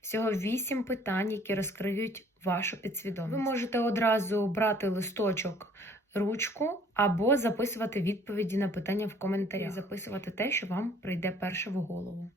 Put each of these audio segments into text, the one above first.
Всього вісім питань, які розкриють вашу підсвідомість. Ви можете одразу брати листочок, ручку або записувати відповіді на питання в коментарях. Записувати те, що вам прийде перше в голову.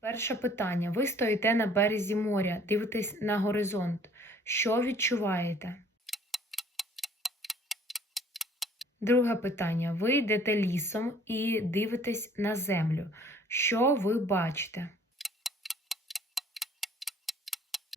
Перше питання. Ви стоїте на березі моря, дивитесь на горизонт. Що відчуваєте? Друге питання. Ви йдете лісом і дивитесь на землю. Що ви бачите?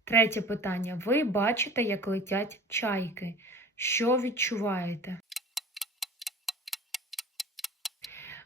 Третє питання. Ви бачите, як летять чайки. Що відчуваєте?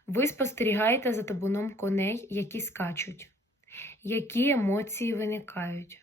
Ви спостерігаєте за табуном коней, які скачуть. Які емоції виникають?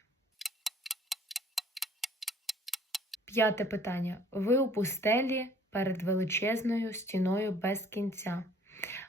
П'яте питання. Ви у пустелі перед величезною стіною без кінця,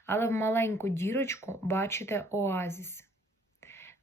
але в маленьку дірочку бачите оазіс.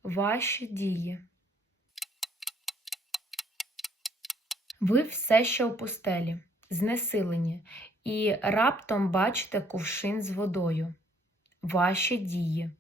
Ваші дії. Ви все ще у пустелі, знесилені, і раптом бачите кувшин з водою. Ваші дії.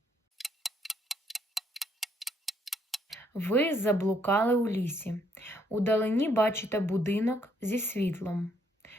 Ви заблукали у лісі. Удалині бачите будинок зі світлом.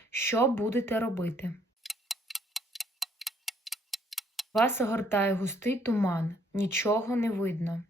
Що будете робити? Вас огортає густий туман, нічого не видно.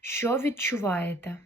Що відчуваєте?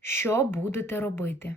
Що будете робити?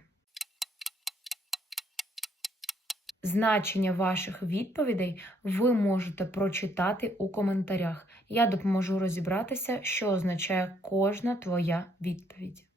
Значення ваших відповідей ви можете прочитати у коментарях. Я допоможу розібратися, що означає кожна твоя відповідь.